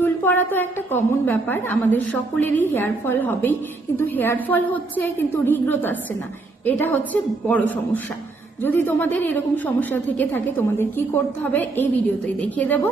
চুল পড়া তো একটা কমন ব্যাপার, আমাদের সকলেরই হেয়ার ফল হবেই, কিন্তু হেয়ার ফল হচ্ছে কিন্তু রিগ্রোথ আসছে না, এটা হচ্ছে বড় সমস্যা। যদি তোমাদের এরকম সমস্যা থেকে থাকে, তোমাদের কি করতে হবে, এই ভিডিওতেই দেখিয়ে দেব।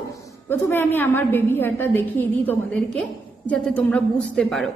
প্রথমে আমি আমার বেবি হেয়ারটা দেখিয়ে দিই তোমাদেরকে, যাতে তোমরা বুঝতে পারো।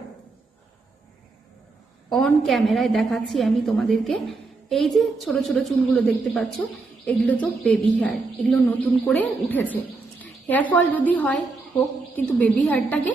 অন ক্যামেরায় দেখাচ্ছি আমি তোমাদেরকে, এই যে ছোট ছোট চুলগুলো দেখতে পাচ্ছ, এগুলো তো বেবি হেয়ার এগুলো নতুন করে উঠেছে। হেয়ার ফল যদি হয় হোক, কিন্তু বেবি হেয়ারটাকে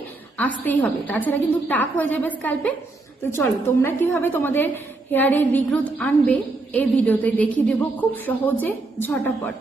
আসতেই হবে। তাছাড়া কিন্তু টাক হয়ে যাবে স্ক্যাল্পে তো চলো, তোমরা কীভাবে তোমাদের হেয়ারের রিগ্রোথ আনবে, এই ভিডিওতে দেখিয়ে দেবো খুব সহজে, ঝটাপট।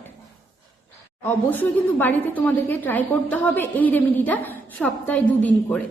অবশ্যই কিন্তু বাড়িতে তোমাদেরকে ট্রাই করতে হবে এই রেমেডিটা সপ্তাহে দুদিন করে।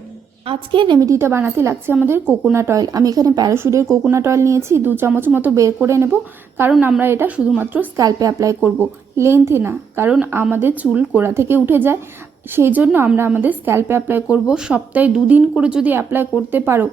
আজকে রেমেডিটা বানাতে লাগছে আমাদের কোকোনাট অয়েল আমি এখানে প্যারাশুটের কোকোনাট অয়েল নিয়েছি, দু চামচ মতো বের করে নেব, কারণ আমরা এটা শুধুমাত্র স্ক্যাল্পে অ্যাপ্লাই করব। লেন্থে না, কারণ আমাদের চুল গোড়া থেকে উঠে যায়। সেই জন্য আমরা আমাদের স্ক্যাল্পে অ্যাপ্লাই করব। সপ্তাহে দুদিন করে যদি অ্যাপ্লাই করতে পারো,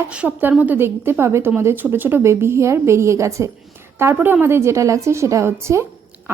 এক সপ্তাহের মধ্যে দেখতে পাবে তোমাদের ছোট ছোট বেবি হেয়ার বেরিয়ে গেছে। তারপরে আমাদের যেটা লাগছে সেটা হচ্ছে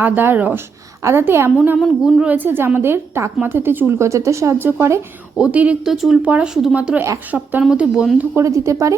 আদার রস। আদাতে এমন এমন গুণ রয়েছে যা আমাদের টাক মাথাতে চুল গজাতে সাহায্য করে। অতিরিক্ত চুল পড়া শুধুমাত্র এক সপ্তাহের মধ্যে বন্ধ করে দিতে পারে।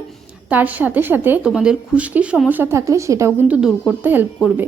তার সাথে সাথে তোমাদের খুশকির সমস্যা থাকলে সেটাও কিন্তু দূর করতে হেল্প করবে।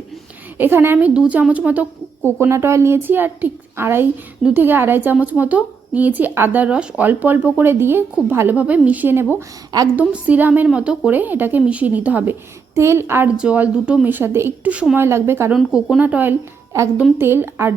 এখানে আমি দু চামচ মতো কোকোনাট অয়েল নিয়েছি আর ঠিক আড়াই, দু থেকে আড়াই চামচ মতো নিয়েছি আদার রস। অল্প অল্প করে দিয়ে খুব ভালোভাবে মিশিয়ে নেব। একদম সিরামের মতো করে এটাকে মিশিয়ে নিতে হবে। তেল আর জল দুটো মেশাতে একটু সময় লাগবে কারণ কোকোনাট অয়েল একদম তেল আর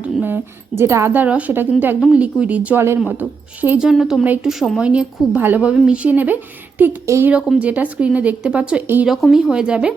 যেটা আদা রস সেটা কিন্তু একদম লিকুইডই জলের মতো। সেই জন্য তোমরা একটু সময় নিয়ে খুব ভালোভাবে মিশিয়ে নেবে। ঠিক এই রকম যেটা স্ক্রিনে দেখতে পাচ্ছ, এই রকমই হয়ে যাবে।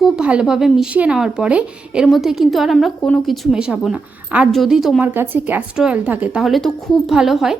খুব ভালোভাবে মিশিয়ে নেওয়ার পরে এর মধ্যে কিন্তু আর আমরা কোনো কিছু মেশাবো না। আর যদি তোমার কাছে ক্যাস্টর অয়েল থাকে, তাহলে তো খুব ভালো হয়।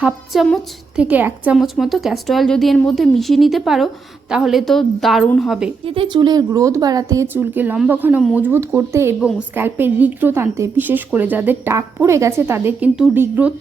হাফ চামচ থেকে এক চামচ মতো ক্যাস্টর অয়েল যদি এর মধ্যে মিশিয়ে নিতে পারো, তাহলে তো দারুণ হবে। এতে চুলের গ্রোথ বাড়াতে, চুলকে লম্বা ঘন মজবুত করতে এবং স্ক্যাল্পের রিগ্রোথ আনতে, বিশেষ করে যাদের টাক পড়ে গেছে, তাদের কিন্তু রিগ্রোথ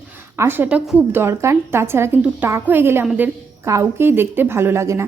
আসাটা খুব দরকার। তাছাড়া কিন্তু টাক হয়ে গেলে আমাদের কাউকেই দেখতে ভালো লাগে না।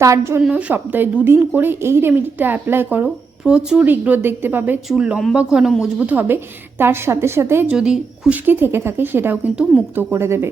তার জন্য সপ্তাহে দুদিন করে এই রেমেডিটা অ্যাপ্লাই করো। প্রচুর রিগ্রোথ দেখতে পাবে, চুল লম্বা, ঘন, মজবুত হবে। তার সাথে সাথে যদি খুশকি থেকে থাকে, সেটাও কিন্তু মুক্ত করে দেবে।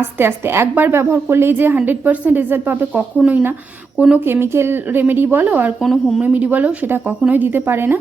আস্তে আস্তে একবার ব্যবহার করলেই যে হান্ড্রেড পার্সেন্ট রেজাল্ট পাবে কখনোই না। কোনো কেমিক্যাল রেমেডি বলো আর কোনো হোম রেমেডি বলো, সেটা কখনোই দিতে পারে না।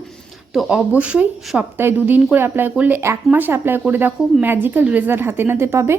তো অবশ্যই সপ্তাহে দুদিন করে অ্যাপ্লাই করলে, এক মাস অ্যাপ্লাই করে দেখো ম্যাজিক্যাল রেজাল্ট হাতে নাতে পাবে।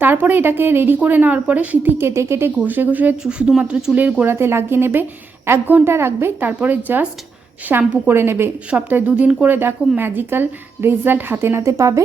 তারপরে এটাকে রেডি করে নেওয়ার পরে সিথি কেটে কেটে ঘষে ঘষে শুধুমাত্র চুলের গোড়াতে লাগিয়ে নেবে। এক ঘণ্টা রাখবে, তারপরে জাস্ট শ্যাম্পু করে নেবে। সপ্তাহে দুদিন করে দেখো ম্যাজিক্যাল রেজাল্ট হাতে নাতে পাবে।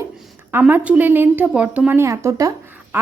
আমার চুলের লেন্থটা বর্তমানে এতটা,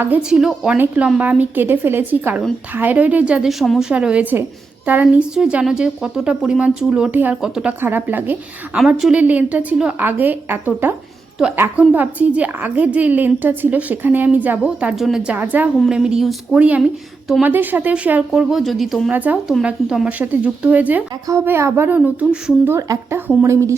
আগে ছিল অনেক লম্বা, আমি কেটে ফেলেছি কারণ থাইরয়েডের যাদের সমস্যা রয়েছে, তারা নিশ্চয়ই জানো যে কতটা পরিমাণ চুল ওঠে আর কতটা খারাপ লাগে। আমার চুলের লেন্থটা ছিল আগে এতটা তো এখন ভাবছি যে আগের যে লেন্থটা ছিল সেখানে আমি যাব। তার জন্য যা যা হোম রেমেডি ইউজ করি আমি, তোমাদের সাথেও শেয়ার করব। যদি তোমরা চাও, তোমরা কিন্তু আমার সাথে যুক্ত হয়ে যাও। দেখা হবে আবারও নতুন সুন্দর একটা হোম রেমেডির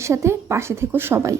সাথে। পাশে থেকো সবাই।